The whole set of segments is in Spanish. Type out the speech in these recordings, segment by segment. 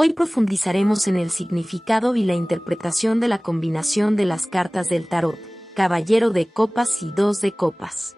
Hoy profundizaremos en el significado y la interpretación de la combinación de las cartas del tarot, Caballero de Copas y Dos de Copas.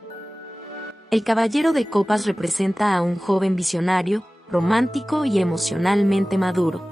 El Caballero de Copas representa a un joven visionario, romántico y emocionalmente maduro.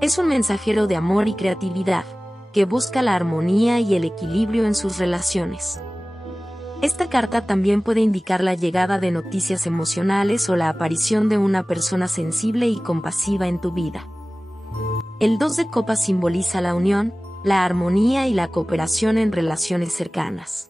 Es un mensajero de amor y creatividad, que busca la armonía y el equilibrio en sus relaciones. Esta carta también puede indicar la llegada de noticias emocionales o la aparición de una persona sensible y compasiva en tu vida. El 2 de copas simboliza la unión, la armonía y la cooperación en relaciones cercanas.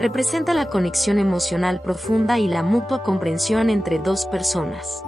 Representa la conexión emocional profunda y la mutua comprensión entre dos personas.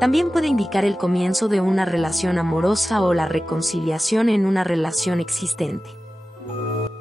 También puede indicar el comienzo de una relación amorosa o la reconciliación en una relación existente.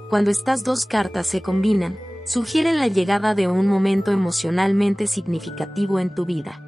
Cuando estas dos cartas se combinan, sugieren la llegada de un momento emocionalmente significativo en tu vida.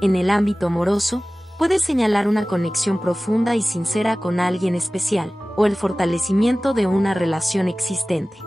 En el ámbito amoroso, puedes señalar una conexión profunda y sincera con alguien especial, o el fortalecimiento de una relación existente.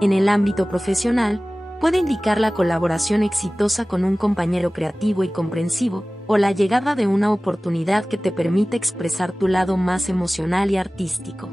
En el ámbito profesional, puede indicar la colaboración exitosa con un compañero creativo y comprensivo, o la llegada de una oportunidad que te permite expresar tu lado más emocional y artístico.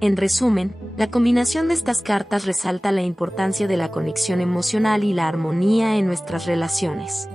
En resumen, la combinación de estas cartas resalta la importancia de la conexión emocional y la armonía en nuestras relaciones.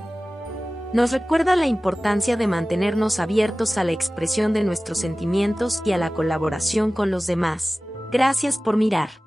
Nos recuerda la importancia de mantenernos abiertos a la expresión de nuestros sentimientos y a la colaboración con los demás. Gracias por mirar.